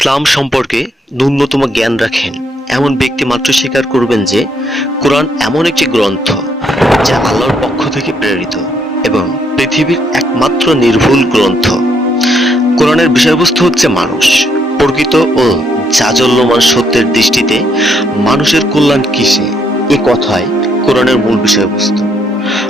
ইসলাম সম্পর্কে ন্যূনতম জ্ঞান রাখেন। এমন ব্যক্তি মাত্র স্বীকার করবেন যে, কোরআন এমন একটি গ্রন্থ যা আল্লাহর পক্ষ থেকে প্রেরিত এবং পৃথিবীর একমাত্র নির্ভুল গ্রন্থ। কোরআনের বিষয়বস্তু হচ্ছে মানুষ। প্রকৃত ও জাজল্যমান সত্যের দৃষ্টিতে মানুষের কল্যাণ কিসে? এ কথাই কোরআনের মূল বিষয়বস্তু।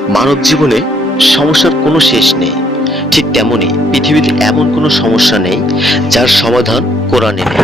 মানব জীবনে সমস্যার কোনো শেষ নেই। ঠিক তেমনি পৃথিবীতে এমন কোনো সমস্যা নেই যার সমাধান কোরআনে নেই।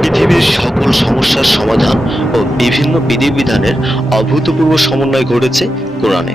পৃথিবীর সকল সমস্যার সমাধান ও বিভিন্ন বিধিবিধানের অভূতপূর্ব সমন্বয় ঘটেছে কোরআনে।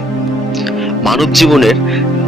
মানব জীবনের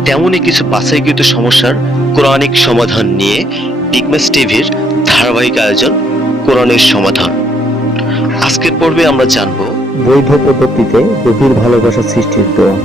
তেমনই কিছু বাছাইকৃত সমস্যার কোরআনিক সমাধান নিয়ে বিগমেস টিভির ধারাবাহিক আয়োজন কোরআনের সমাধান। আজকের পর্বে আমরা জানব বৈধ পদ্ধতিতে গভীর ভালোবাসা সৃষ্টির দোয়া।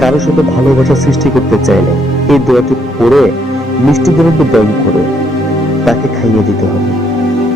কারও সাথে ভালোবাসা সৃষ্টি করতে চাইলে এই দোয়াটি পড়ে মিষ্টি দ্রব্য দম করে তাকে খাইয়ে দিতে হবে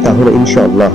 তাহলে ইনশাআল্লাহ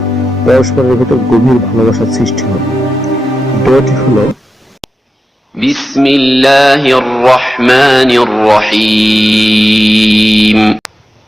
পরস্পরের ভেতর গভীর ভালোবাসার সৃষ্টি হবে দোয়াটি হলো بسم الله الرحمن الرحيم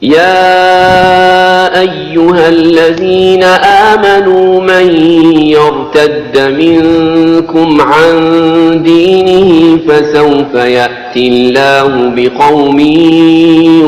يا أيها الذين آمنوا من يرتد منكم عن دينه فسوف يأتي الله بقوم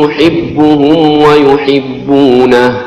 يحبهم ويحبونه.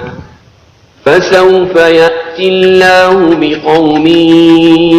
فسوف يأتي الله بقوم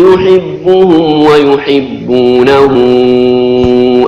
يحبهم ويحبونه.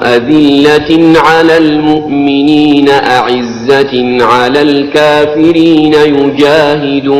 أذلة على المؤمنين أعزة على الكافرين يجاهدون.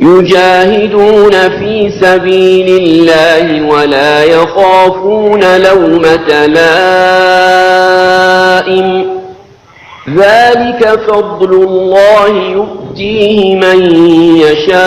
يجاهدون في سبيل الله ولا يخافون لومة لائم ذلك فضل الله يؤتيه من يشاء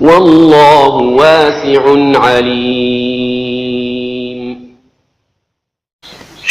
والله واسع عليم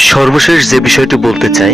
সর্বশেষ যে বিষয়টি বলতে চাই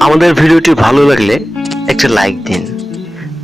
আমাদের ভিডিওটি ভালো লাগলে একটা লাইক দিন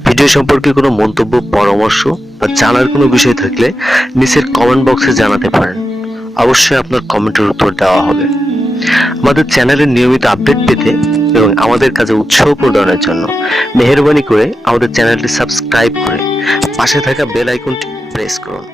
ভিডিও সম্পর্কে কোনো মন্তব্য, পরামর্শ বা জানার কোনো বিষয় থাকলে নিচের কমেন্ট বক্সে জানাতে পারেন। অবশ্যই আপনার কমেন্টের উত্তর দেওয়া হবে। আমাদের চ্যানেলের নিয়মিত আপডেট পেতে এবং আমাদের কাছে উৎসাহ প্রদানের জন্য মেহরবানি করে আমাদের চ্যানেলটি সাবস্ক্রাইব করে পাশে থাকা বেল আইকনটি প্রেস করুন।